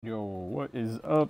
Yo, what is up?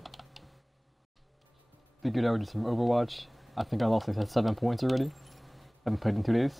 Figured I would do some Overwatch. I think I lost like seven points already. Haven't played in two days.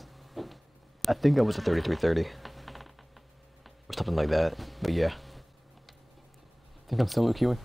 I think I was at 3330. Or something like that. But yeah. I think I'm solo queuing.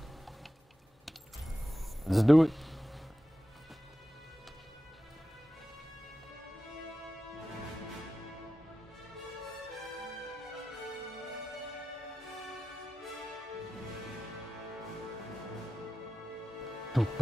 Let's do it.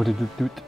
Doot, doot, doot, doot.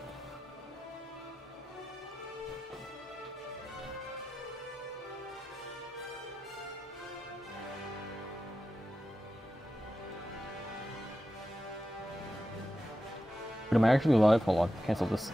But am I actually live? Hold on, cancel this.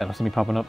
I don't see me popping up.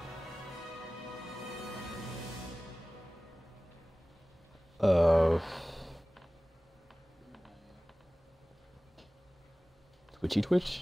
Twitchy Twitch?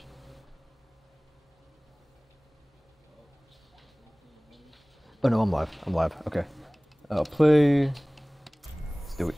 Oh no, I'm live. I'm live. Okay. Uh, play. Let's do it.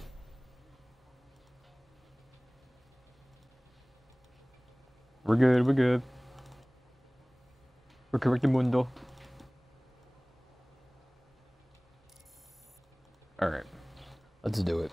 We're good, we're good. We're correct mundo. Alright, Let's do it.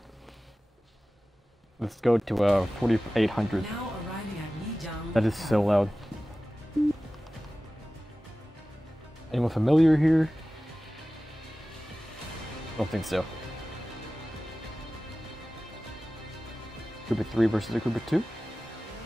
let's go to uh 4800. Now arriving at Lijiang. That is so loud. Anyone familiar here? I Don't think so. Group of 3 versus a group of 2?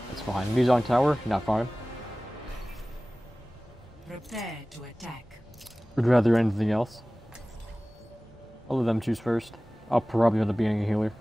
That's fine. Mizong Tower, not fine. Prepare to attack. Would rather anything else. I'll let them choose first. I'll probably end up being a healer.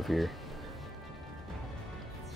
have here?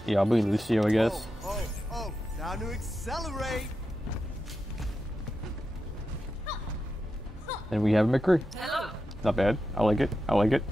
Yeah, I'll be Lucio, I guess. Oh, oh, oh, now to accelerate. And we have McCree. Hello. Not bad. I like it. I like it.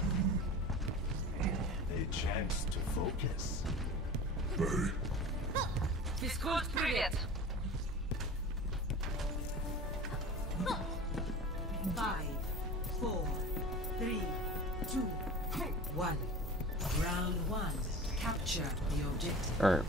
A chance to focus. Физкульт, привет. Alright.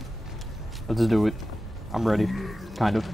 Let's do it. I'm ready. Kind of.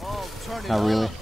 Oh, Not really. up.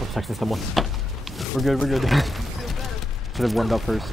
I'm texting someone. We're good, we're good. Should have warmed up first.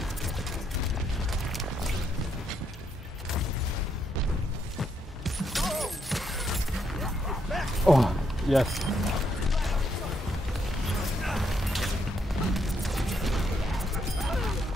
Oh, yes.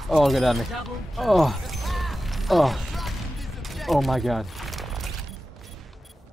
Oh, get at me. Oh, oh, oh my god.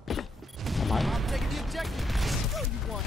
Am I? I'm taking the objective. Oh, you want.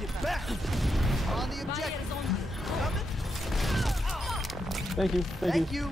Get back. On the objective. Thank you, thank, Thank you, you.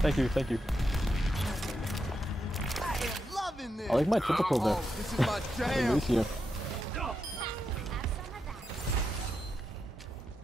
thank you, thank you. I am loving this. I like my triple kill oh, there. Oh, this is my jam.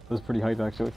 Was pretty hype actually.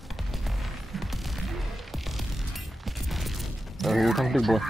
Oh, here comes big boy.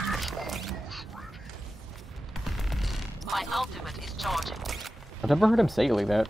My ultimate is charging. I've never heard him say it like that.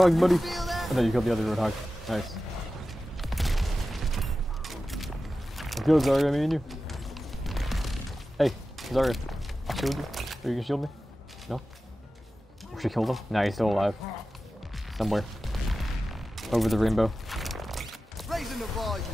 Roadhog, buddy. I thought you killed the other Roadhog. Nice. Let's go, Zarya, me and you. Hey, Zarya. Shield you. Or you can shield me? No? Or she killed him? Nah, he's still alive. Somewhere. Over the rainbow. Raising the volume.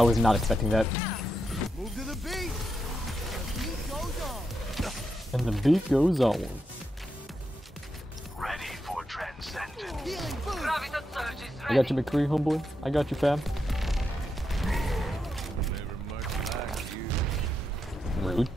I was not expecting that. Move to the beat. The beat goes on. And the beat goes on. Ready for transcendence. Healing boost. Graviton surge is I got you, McCree, homeboy. I got you, fam. Never much like you. Rude.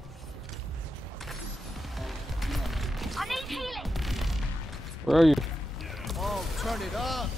I need healing. Where are you? Oh, turn it up.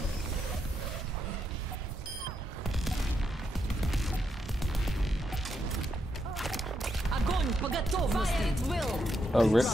Oh, rip.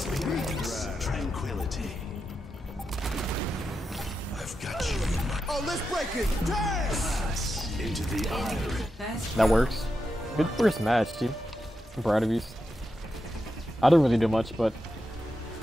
Tranquility. I've got you Oh, let's break it. Damn! into the eye. That works. Good first match, dude. I'm proud of you. I don't really do much, but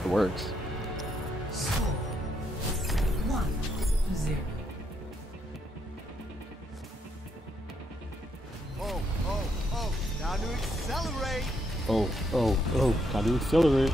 it works. To accelerate.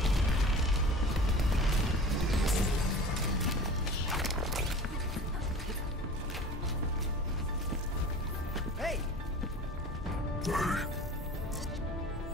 Hey,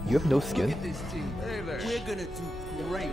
You have no skin? this team. We're gonna do great.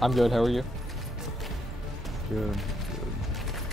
I'm good, how are you? Good.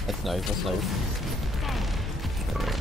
That's nice, that's nice.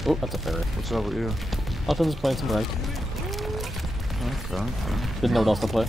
Oh, that's a ferret. What's up with you? Was just playing some rank. Okay. okay. Didn't know what else to play.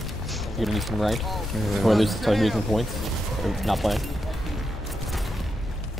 You're gonna need some rank. Yeah. Or at least start losing points. Or not playing.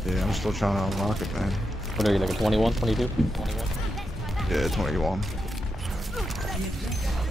Yeah, I'm still trying to unlock it, man. What are you, like a 21, 22? 21? Yeah, 21.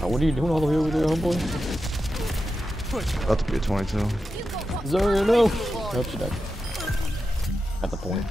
Oh, what are you doing all the way over there, homeboy? About to be a 22. Zarya, no! Nope, she died. At the point.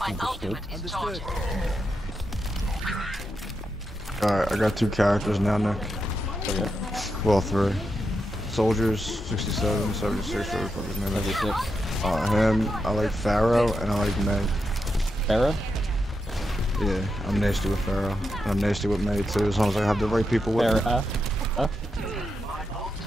My ultimate is charging. Alright, I got two characters now, Nick. Okay. Well, three. Soldiers, 67, 76, whatever the fuck his name is. 76. Uh, him, I like Pharaoh, and I like Mei. Pharaoh? Yeah, I'm nasty with Pharaoh. I'm nasty with Mei, too, as long as I have the right people with me. Farah. Uh,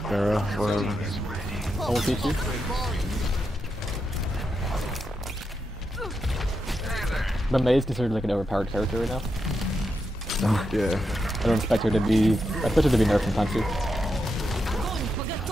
Pharaoh, whatever. I will teach you. But Mei is considered like an overpowered character right now. Yeah, I don't expect her to be. I expect her to be nerfed sometime too.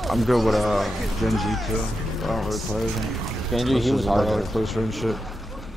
I'm good with uh, Genji, too. I don't really play as him. Genji, he was like, hard. like nerfed. close range shit.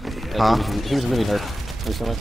Like, Huh? he, was, he was really hurt recently.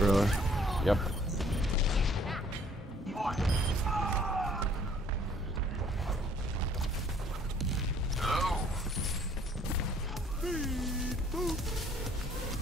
Really? Yep.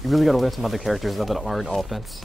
You really gotta learn some other characters though that aren't offense.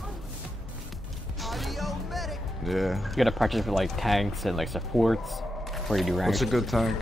Yeah. You gotta practice with like tanks and like supports where you do rank. What's a good tank?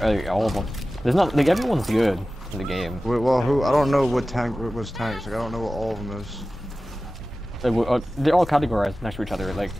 Like, all of them. There's not like everyone's good in the game. Wait, well, who? I don't know what tank what was tanks. Like, I don't know what all of them is. W- uh, they're all categorized next to each other. Like,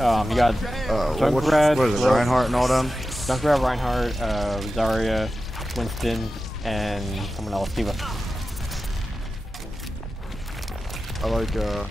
um, you got Uh, Junkrat, what is it? Reinhardt and all them? Junkrat, Reinhardt, uh, Zarya, Winston, and someone else, D.Va. I like uh,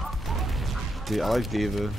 D- I like D.Va.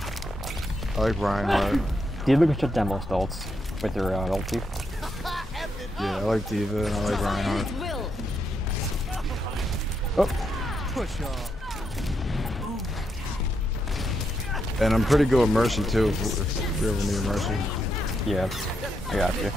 I like Reinhardt. D.Va can shut down most ults with her uh, ulti. Yeah, I like D.Va and I like Reinhardt. will. Oh, Push off. And I'm pretty good with Mercy too. If, if you ever need Mercy. yeah, I got you.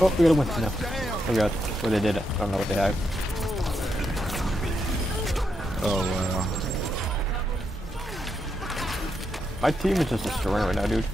Oh, we got a win. now. We got where they did it. I don't know what they had. Oh wow. My team is just destroying right now, dude.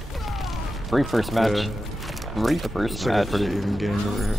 Three first match. Yeah. Three first It's like match. a pretty even game over here.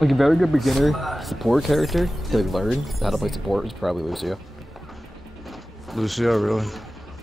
Like a very good beginner support character to learn how to play support is probably Lucio. Lucio, really?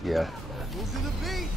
Yeah. Move to the beat.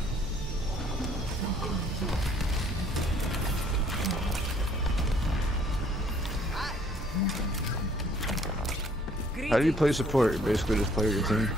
How do you play support? You basically just play with your team.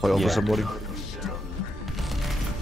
Play off Yeah. somebody.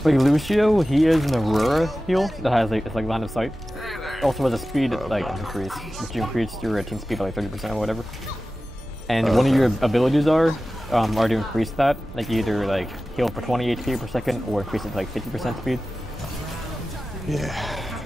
Like Lucio, he is an Aurora heal that has like it's like line of sight. Also has a speed like increase, which you increase your team speed by like 30% or whatever. And one of your abilities are um, are to increase that. Like either like heal for 20 HP per second or increase it to like 50% speed Yeah.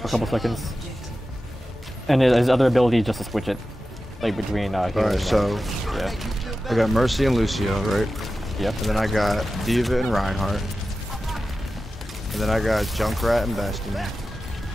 for a couple seconds. And his other ability is just to switch it, like between. Uh, Alright, and- so yeah, I got Mercy and Lucio, right? Yep. And then I got D.Va and Reinhardt. And then I got Junkrat and Bastion.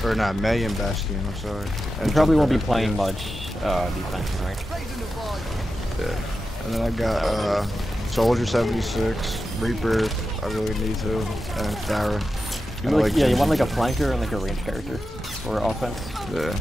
Or not, Mei and Bastion, I'm sorry. And You probably won't be playing much uh, defense, right? Yeah. And then I got uh, Soldier 76, Reaper, I really need to, and Pharah. You And I like, yeah, you want like a flanker and like a range character for offense. Yeah.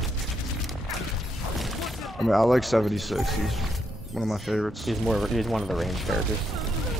I mean, I like 76. He's one of my favorites. He's more. He's one of the range characters.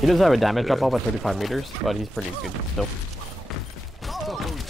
He does have a damage drop off at 35 meters, but he's pretty good still.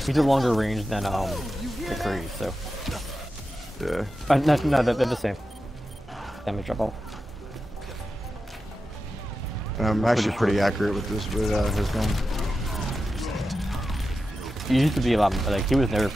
He's a longer range than um McCree, so. Yeah. Uh, no, no, they're, they're the same. Damage drop off. I'm actually pretty accurate with this, with uh, his gun. He used to be a lot like he was never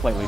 slightly.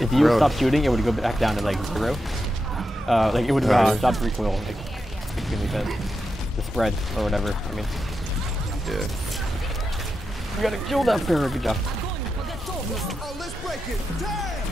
If you Really? stop shooting, it would go back down to like zero. Uh, like it would uh, stop recoil, like extremely fast. The spread or whatever. I mean, Yeah. we gotta kill that Pharaoh. Good job. Oh, let's break it. Damn!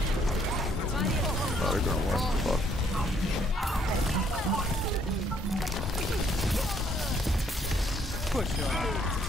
Oh, they're gonna win. Fuck.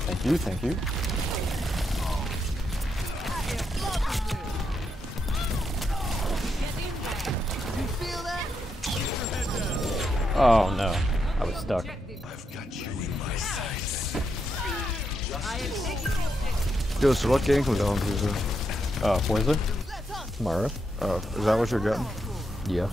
Thank you, thank you. You feel that? Oh no, I was stuck. Yo, so what game comes out on Tuesday? Uh, Forza? Tomorrow? Oh, is that what you're getting? Yeah.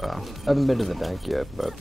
Oh. I haven't been to the bank yet, but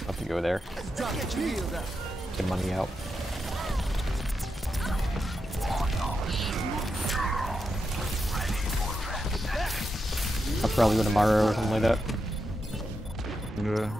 I'll have to go there. Drop it, you heal that. Get money out. I'll probably go tomorrow or something like that. Yeah.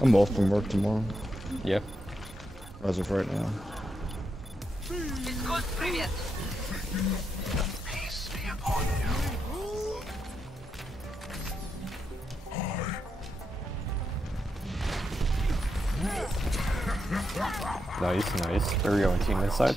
I'm off from work tomorrow, Yeah. As of right now. Nice, nice. There we going team this side.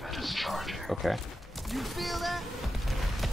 Okay. You feel that?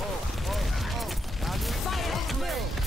Oh, oh, oh.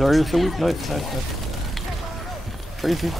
Zarya so weak. Nice, nice, nice. Crazy.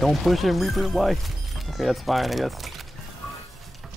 Don't push him, Reaper. Why? Okay, that's fine, I guess.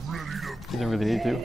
You didn't really need to.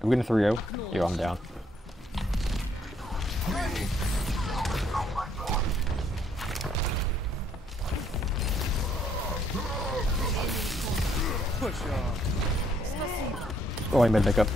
Are we gonna 3 0? Yo, I'm down. Oh, I made make up.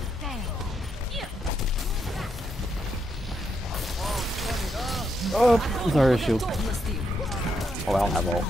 Oh, Zarya shield. Oh, I don't have ult.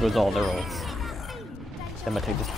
Goes all their ults. I'm gonna take this.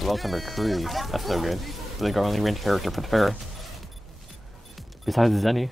We lost number Kree. That's so good. Like our only range character for the Pharaoh. Besides Zenny,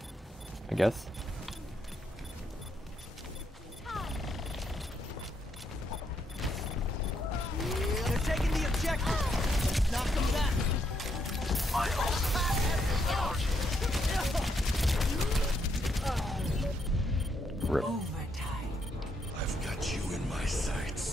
I guess.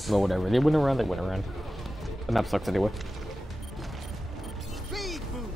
Well, whatever. They went around, they went around. The map sucks anyway. Speed boost.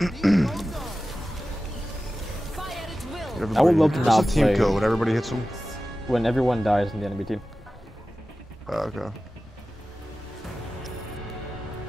And the beat goes on. Fire at will. Everybody, I would love to what's now team play- kill when everybody hits them? When everyone dies in the enemy team. Oh, okay.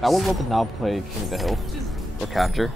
I would love to now play King of the Hill. Or Capture.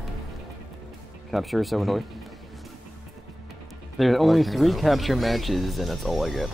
Capture is so annoying. Mm-hmm. There's only King three capture capture matches, and that's all I get.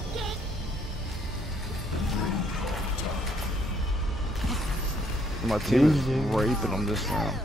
My team is Losing. raping them this round.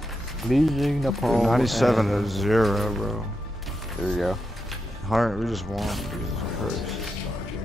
Lijiang, Nepal. 97 and- to 0, bro. There you go. Heart, we just won. Jesus Christ.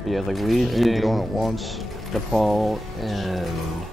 Yeah, like Li They didn't get on at Jing, once. Nepal, and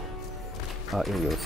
Uh, here goes.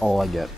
All I get.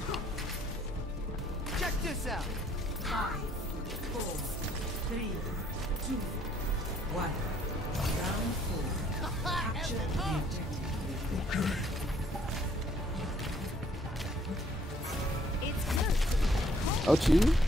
Oh, gee.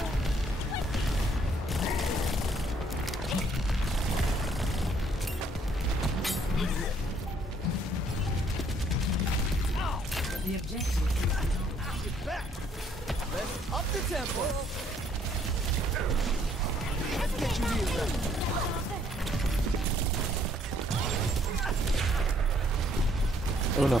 Oh no.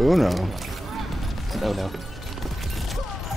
Uno. Oh no.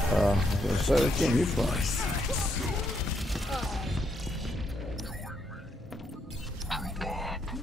Uh, so that game you play.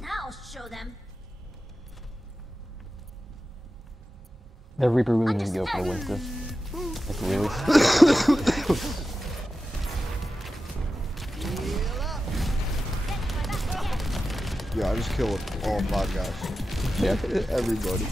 Now show them. The Reaper really needs to go for the Winston. Like really? Yeah, I just killed all five guys. Yeah. Everybody.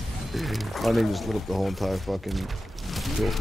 My name just lit up the whole entire fucking field.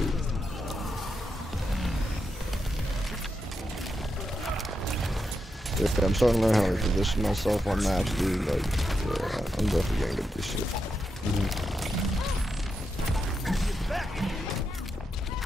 Yeah, I'm starting to learn how to position myself on maps, dude. Like, yeah, I'm definitely getting good at this shit.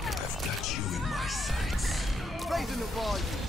I've got you in my sights. Raising the volume.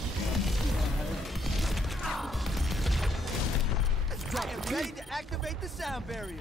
Activate the sound barrier.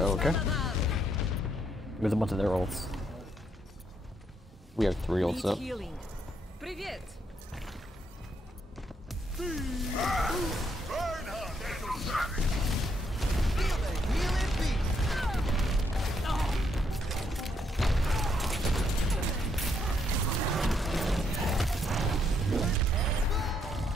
Oh, okay. There's a bunch of their ults. We have three ults up.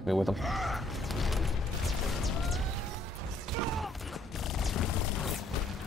Took me with them.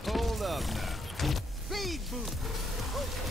Hold up now. Speed boost.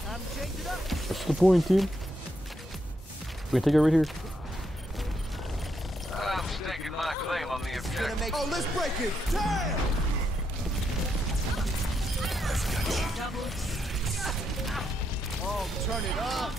Time to change it up. What's the point, team? We can take it right here. I'm staking my claim on the objective. make. Oh, let's break it. Damn. Oh, turn it up.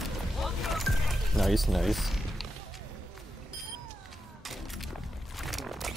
Nice, nice.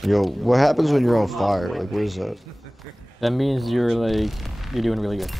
Yo, what happens when you're on fire? Like, what is that? That means you're like, you're doing really good.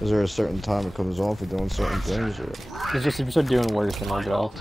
Is there a certain time it comes on for doing certain things? Or? It's just if you start doing worse, then it'll get off.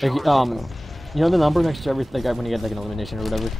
Like, um, you know the number next to every like when you get like an elimination or whatever,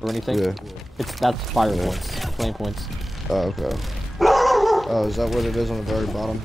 or anything. Yeah. It's that's fire points, flame points. Oh, okay. Oh, is that what it is on the very bottom?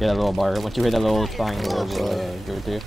Yeah, that little bar. Once you hit that little triangle, it'll uh, give it to you.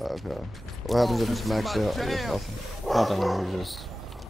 Okay. What happens if it's maxed out? I guess nothing. Nothing, you're just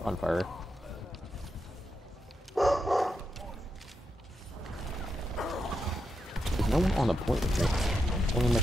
on fire. There's no one on the point with me. Only my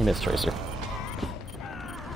Miss Tracer.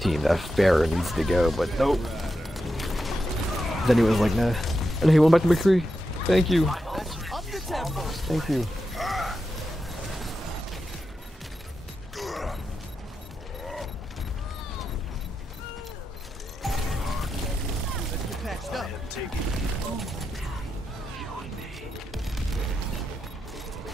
Team, that Pharaoh needs to go, but nope. Then he was like, nah. And he went back to McCree. Thank you. Thank you. Let's get patched up.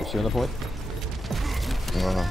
Is she on the point? Uh,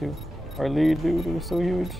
we gonna go 2 2? Our lead, dude, was so huge.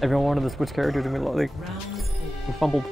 Everyone wanted to switch characters and we like we fumbled.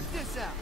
Check this out.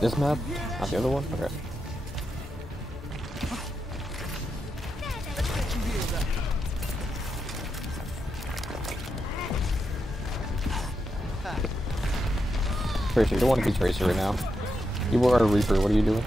This map? Not the other one? Okay. Tracer, you don't want to be Tracer right now. You are a Reaper, what are you doing?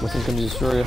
What's gonna destroy you?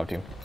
Lose. Good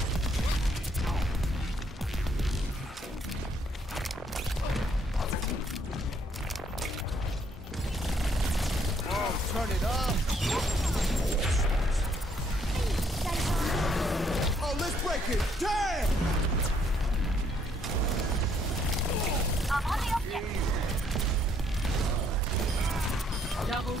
Double kill.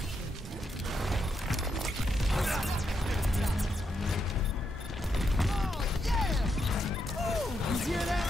You hear that?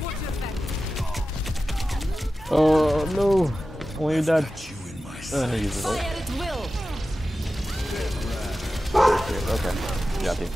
What's your effect? Oh no! Only you're dead. Got you in my Uh, sights. no, use it. Fire at will. Okay. Yeah, team.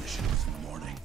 Missions in the morning.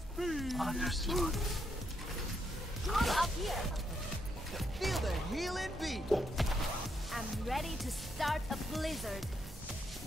Understood. Up here. Feel the healing beat. I'm ready to start a blizzard.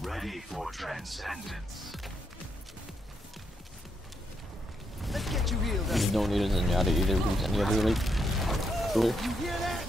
Ready for transcendence. Let's get you healed up. just don't need a Zenyatta either because any other elite. Really? You hear that?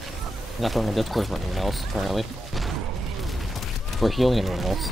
Not throwing a death course for anyone else, apparently. Or healing anyone else.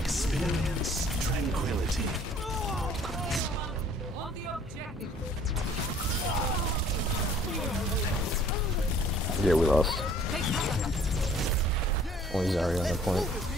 Experience tranquility. Yeah, we lost. Only Zarya on the point.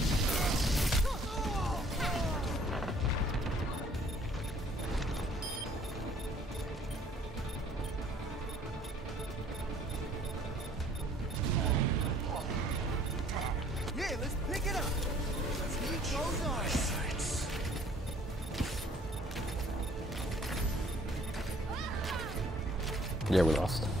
Yeah, we lost.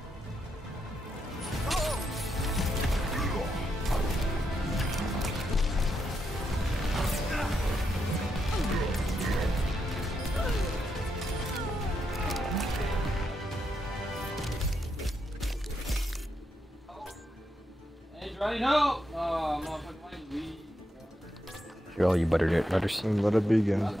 Butternut butters. And let it begin.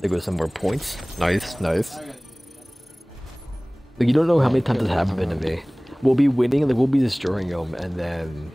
They go some more points. Nice, nice. Like you don't know how many times this happened to me. We'll be winning, like we'll be destroying them, and then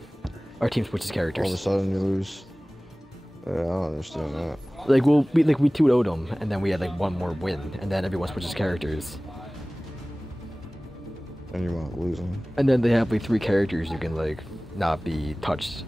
our team switches characters. All of a sudden you lose. Yeah, I don't understand that. Like we'll we like we 2 0 them, and then we had like one more win, and then everyone switches characters, And you want losing. and then they have like three characters you can like not be touched,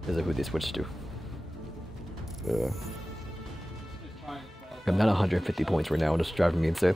because of who they switch to. Yeah. I'm not 150 points right now, and it's driving me insane.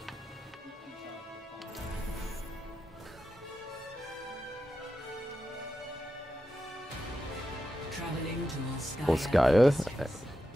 Traveling to Volskaya. Volskaya,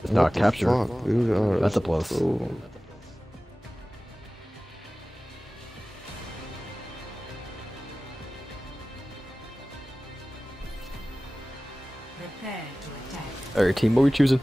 it's not What the captured. fuck. Oh, That's a plus. cool. Alright, team, what are we choosing?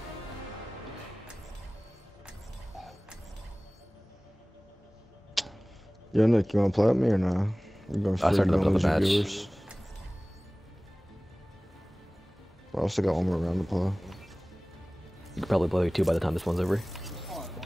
Yeah, Nick, you want to play with me or not? You going I started you up gonna another lose your match. viewers? I also got one more round to play. You could probably play two by the time this one's over.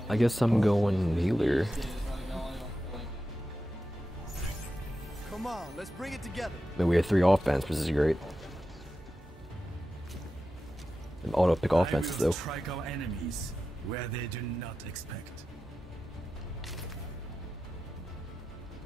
I guess I'm going healer. Come on, let's bring it together. But we have three offense, which is great. And auto pick offenses though. strike our enemies where they do not expect.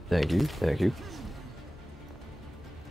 Thank you, thank you.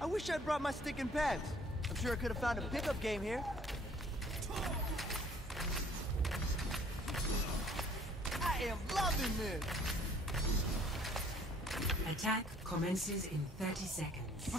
I wish I'd brought my stick and pads. I'm sure I could have found a pickup game here. I am loving this. Attack commences in 30 seconds.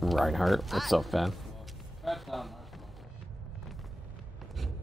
Reinhardt, what's up, fam?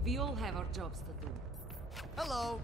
We all have our jobs to do. Hello.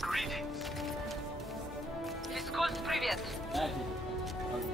Greetings.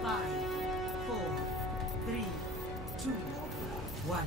Five, four, three, two, one.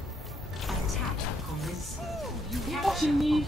Attack commencing.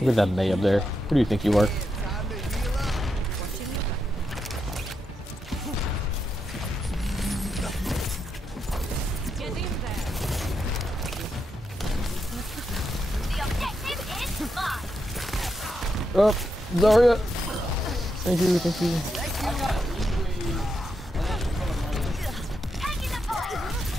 Look at that Mei up there. Who do you think you are? Up, oh, Zarya. Thank you, thank you.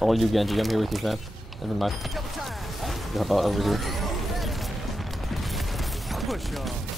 All you Genji, I'm here with you, fam. Never mind. How about over here? Push off.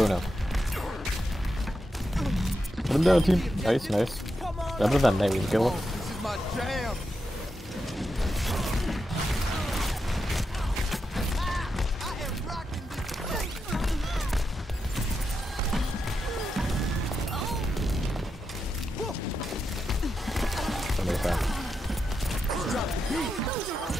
Oh no. Put him down, team. Nice, nice. That Mei, we kill him.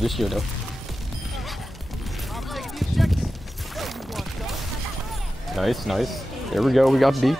There you want, dog. Nice, nice. There we go, we got B.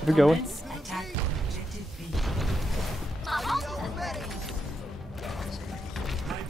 Keep it going.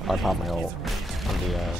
I popped my ult on the uh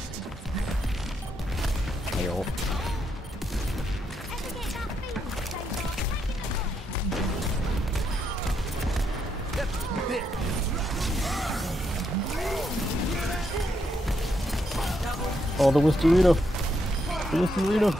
my ult. The Wisterito! The Wisterito!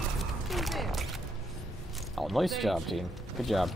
Oh nice job team. Good job.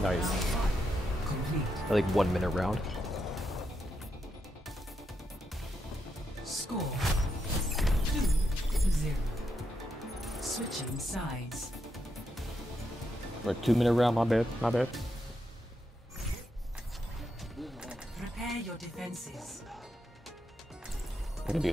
Nice. Complete. Like one minute round. Score. Two to zero. Switching sides. We're two minute round, my bad, my bad.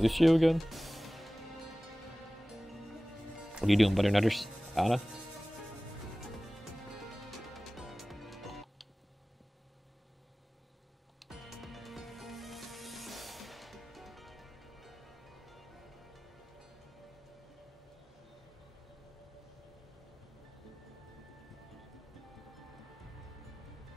Lucio again? What are you doing, Butternutters? Anna?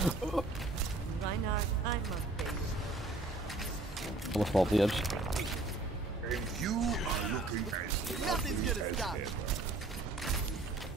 Reinhardt, I must pay. Almost fall off the edge. And you are looking as Nothing's gonna as stop. ever.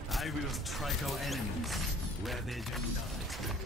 I will strike our enemies where they do not expect.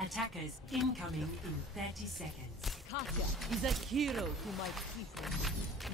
Attackers incoming in 30 seconds. Katya is a hero to my people.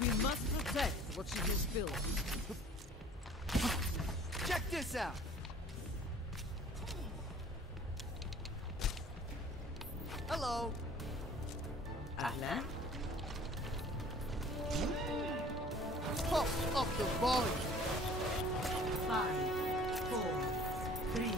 We must protect what she has built. Check this out. Hello. Ahlan? Pump up the volume. Five, four, three,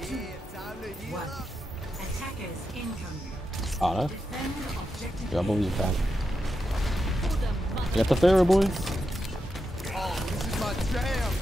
Yeah, time to heal one. up. Attackers incoming. Ah, Defend objective. yeah, I believe You got the Pharaoh boys. Oh, this is my jam.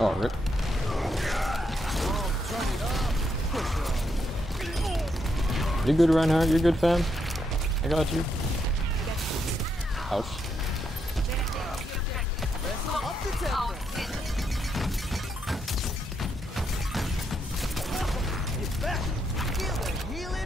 Oh, rip. You're good, Reinhardt. You're good, fam. I got you. Ouch. Feel the.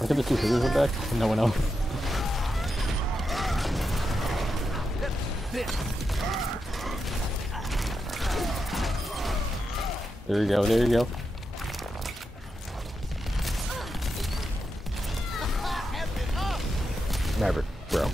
Look at the two scissors are back. No one else. There you go, there you go. Maverick, bro.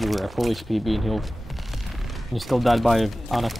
You were at full HP being healed. You still died by Ana.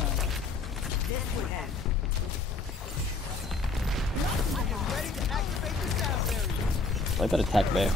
Barrier. Like that attack back.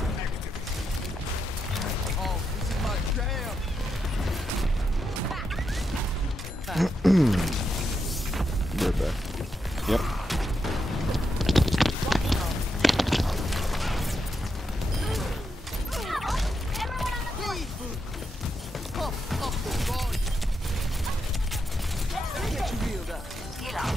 Oh,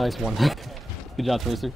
nice one. Good job, Tracer.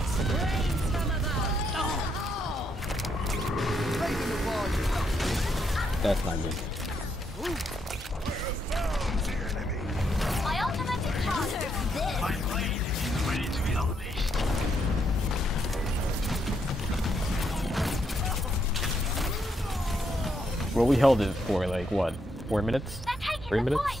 Well, we held it for like, what, four minutes? Three minutes? point.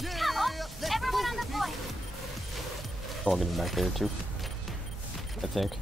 Yeah, Come on, let's everyone move on it, the people. point. All getting back there too. I think.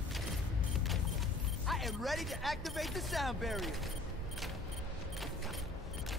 I am ready to activate the sound barrier.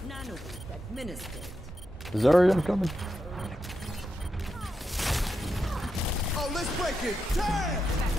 Nanoboost administered. Zarya, I'm coming. Oh, let's break it. Damn!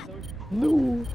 No.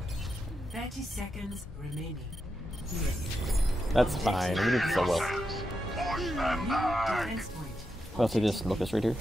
30 seconds remaining. That's fine. We did so well. Defense point. I'll say this Lucas right here.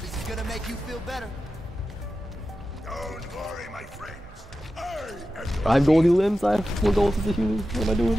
This is gonna make you feel better. Don't worry, my friends. I have goldy limbs. I have four golds as a human. What am I doing?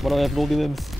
Why do I have goldy limbs?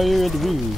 Fire will.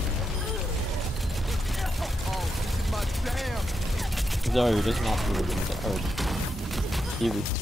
Zarya does not do it. Oh,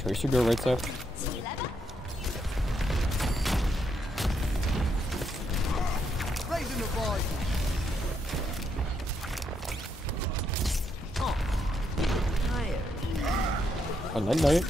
Tracer go right side? Oh, night night.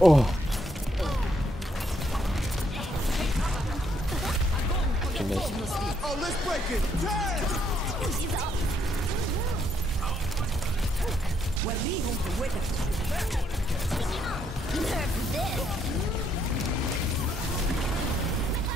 Oh. Oh, let's break it. Damn.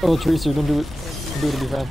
Oh, Tracer, don't do it. Do it to be fan.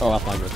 Oh, that's not. It.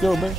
Go, man.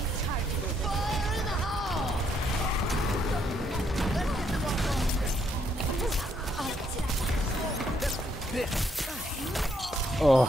Oh.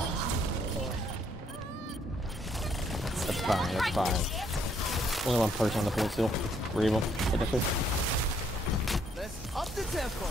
That's fine, that's fine. Only one person on the field still. Of them, technically. Let's up the tempo.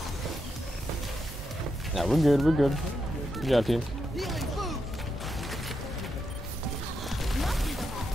Nah, we're good, we're good. Good job, team.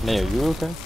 Are you okay?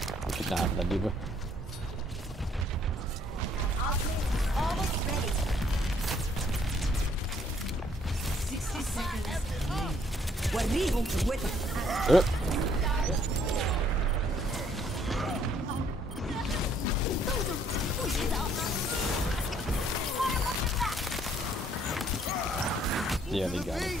Yeah, they got it.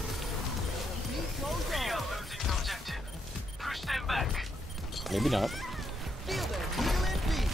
Maybe not. Feel that healing beat.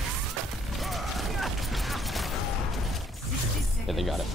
60 seconds. Yeah, they got it.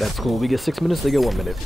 That's cool. We get six minutes, they get one minute.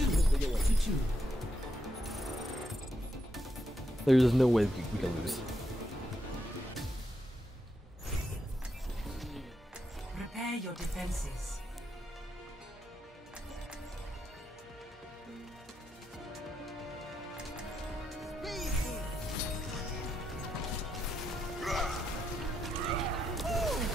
There's no way we, can lose. Prepare your defenses.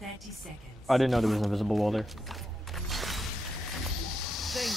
30 seconds. I didn't know there was an invisible wall there. Thank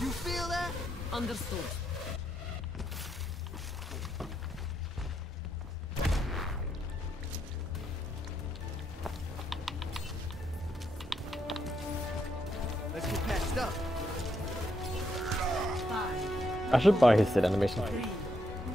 You You feel that? Understood. Let's get patched up. Five, I should buy his sit animation. three,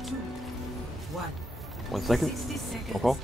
two, one. One second. Okay.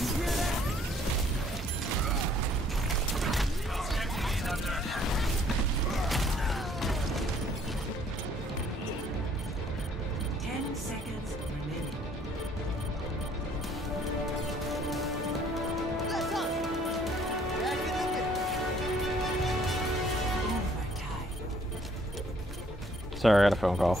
Sorry, I had a phone call.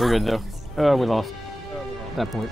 We're good though. Uh, we lost. At that point.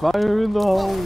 Fire in the hole!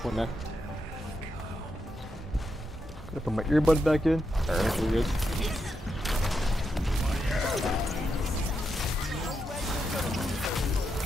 What next? Gonna put my earbuds back in. Alright, we're good.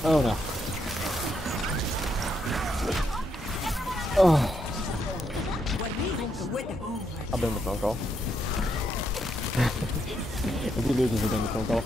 Oh no. Oh. I've been the phone call. if he loses, we've been the phone call.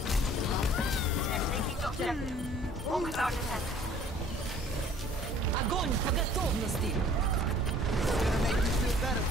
Огонь по готовности! Gonna make you feel better.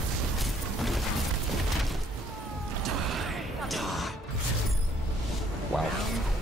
Wow.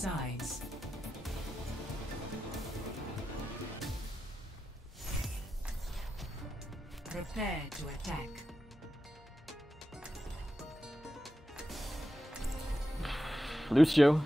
Sides. Prepare to attack. Lucio,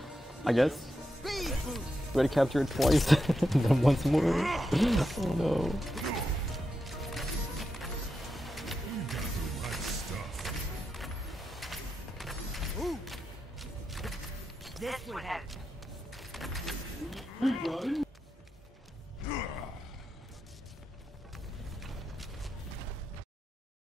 I guess. We had to capture it twice. then once more. Oh no.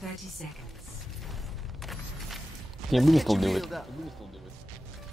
30 seconds. Yeah, we can still do it. Healed up.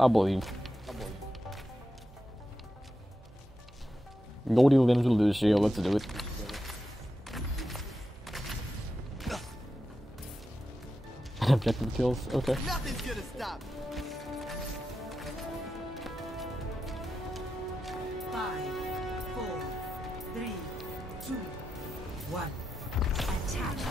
I believe. Goldie will into Lucio, let's do it. Objective kills, okay. Nothing's gonna stop.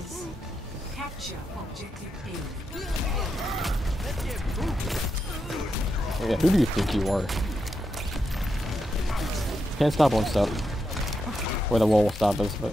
A. Yeah, who do you think you are? Can't stop one stop. Where the wall will stop us, but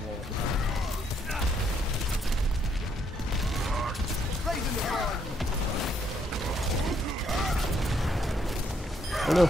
oh no.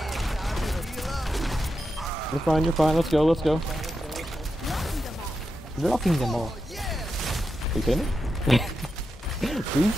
You're fine, you're fine, let's go, let's go. Blocking them all. Are you kidding me? Please?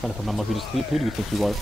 Trying to put my monkey to sleep, who do you think you are?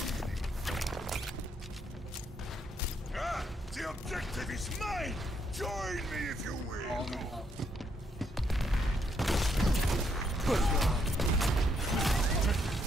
The objective is mine. Join me if you will.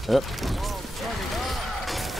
Yep.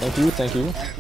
Thank you, thank you. Check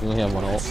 We only have one ult.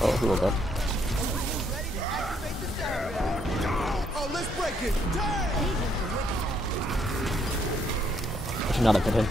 Oh, he woke. Oh, let's break it. I should not have hit him.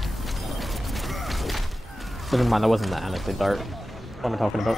Never mind, that wasn't the anecdote dart. What am I talking about?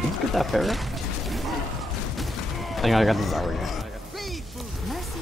Did you get that parrot? Hang on, I got the Zarya. Speed boost.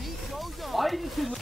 Beat goes on.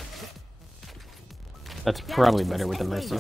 That's probably better with the Mercy.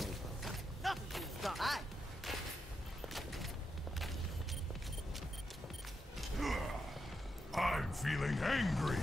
I'm feeling angry.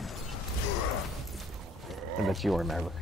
I bet you are, Maverick.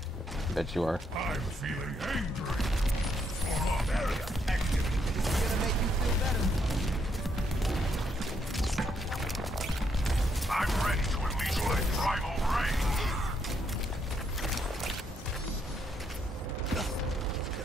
I bet you are. I'm feeling angry.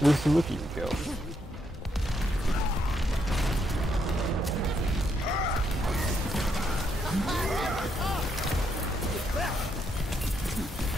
Where's the rookie go?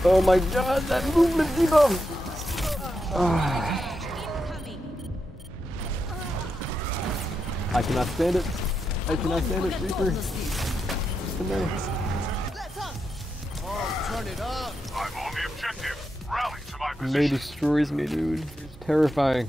Oh my god, that movement debuff! Ah. I cannot stand it. I cannot stand it, Reaper. Come here. Let's. Oh, turn it up. I'm on the objective. Rally to my May position. destroys me, dude. It's terrifying.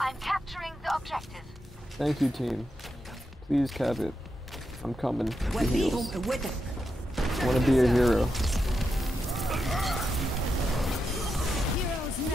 I'm capturing the objective. Thank you, team. Please cap it. I'm coming. for heals. I want to be a hero.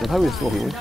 But how are we still here?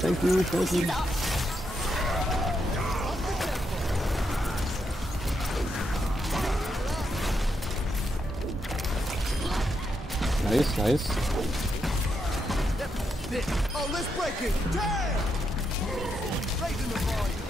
Thank you, thank you. Nice, nice. Oh, let's break it. Damn! Raising the volume.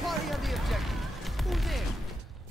Party on the objective. Who's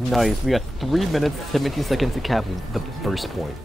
in? Nice. We got 3 minutes, 17 seconds to cap the first point.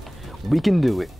We can do it.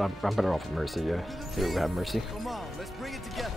I'm, I'm better off with Mercy, yeah. Here we have Mercy. Come on, let's bring it together.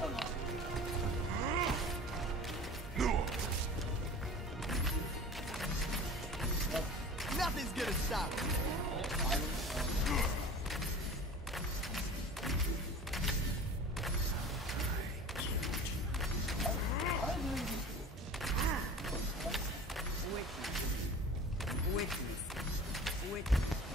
Nothing's gonna stop us.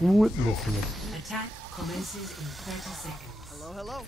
Witnessing it. Attack commences in 30 seconds. Hello, hello.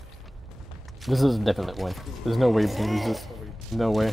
This is a definite win. There's no way we can lose this. No way.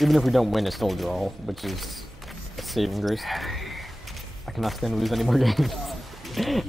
Even if we don't win, it's still a draw, which is a saving grace. I cannot stand to lose any more games.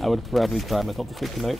I would probably cry myself to sleep tonight.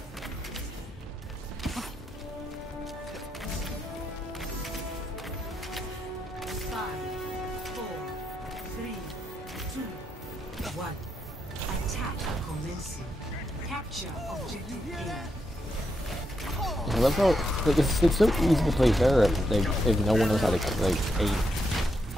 Like, it's, it's so easy to play fair if, if no one knows how to like aim.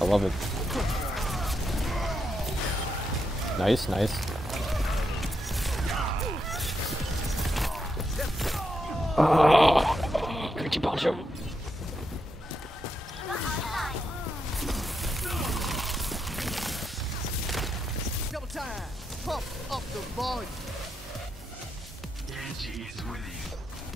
I love it. Nice, nice. Ah!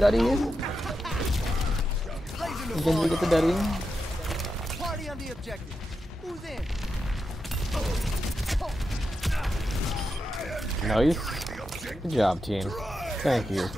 Hug daddy in. Blazing the Can we get the daddy in? Party on the objective. Who's in? Nice. Good job, team. Thank you.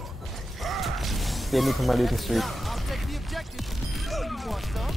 Save me from my losing streak. I'll take the objective. You want some?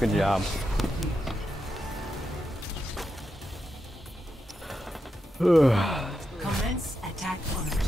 Good job. Commence attack on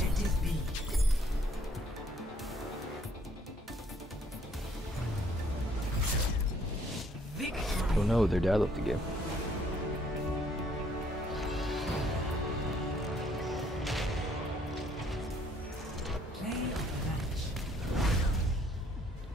no, their dad left the game.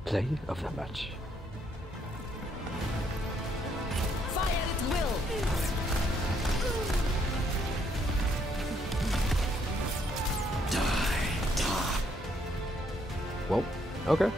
Play of the match. Well, okay.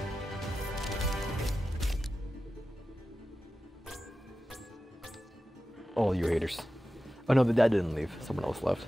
The dad didn't leave. Someone else left.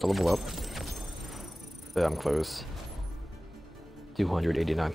To level up. Yeah, I'm close. 289.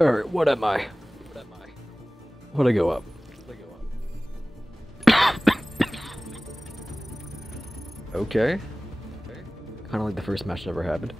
Alright, what am I? What am I? What'd I go up? okay. Kind of like the first match that ever happened.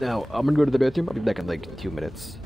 Now, I'm gonna go to the bathroom. I'll be back in like two minutes.